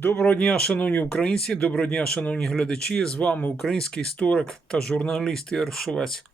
Доброго дня, шановні українці, доброго дня, шановні глядачі. З вами український історик та журналіст Ігор Шовець.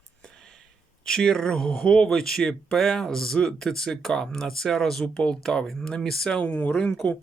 Чергове ЧП з ТЦК на це раз у Полтаві. На місцевому ринку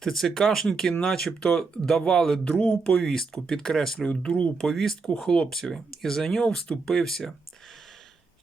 ТЦКшники начебто давали другу повістку, підкреслюю, другу повістку хлопцеві. І за нього вступився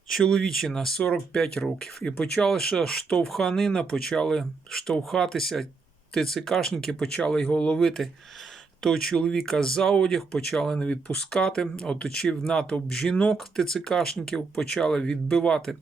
чоловічина 45 років. І почалася штовханина, почали штовхатися. ТЦКшники почали його ловити. Того чоловіка за одяг почали не відпускати. Оточив натовп жінок ТЦКшників, почали відбивати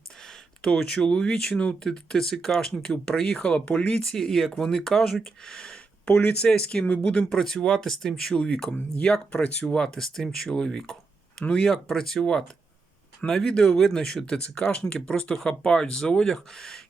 того чоловічину ТЦКшників. Приїхала поліція, і як вони кажуть, поліцейські, ми будемо працювати з тим чоловіком. Як працювати з тим чоловіком? Ну як працювати? На відео видно, що ТЦКшники просто хапають за одяг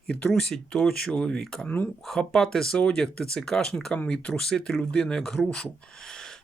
і трусять того чоловіка. Ну, хапати за одяг ТЦКшникам і трусити людину як грушу.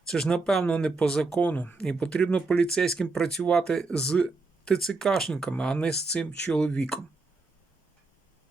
Це ж, напевно, не по закону. І потрібно поліцейським працювати з ТЦКшниками, а не з цим чоловіком.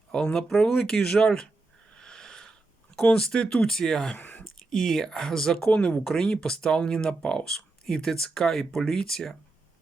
Але на превеликий жаль, Конституція і закони в Україні поставлені на паузу. І ТЦК, і поліція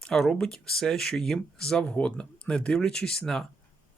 робить все, що їм завгодно, не дивлячись на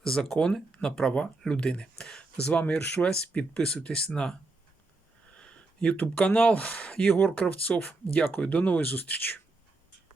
закони, на права людини. З вами Іршвець. Підписуйтесь на YouTube канал Єгор Кравцов. Дякую, до нової зустрічі.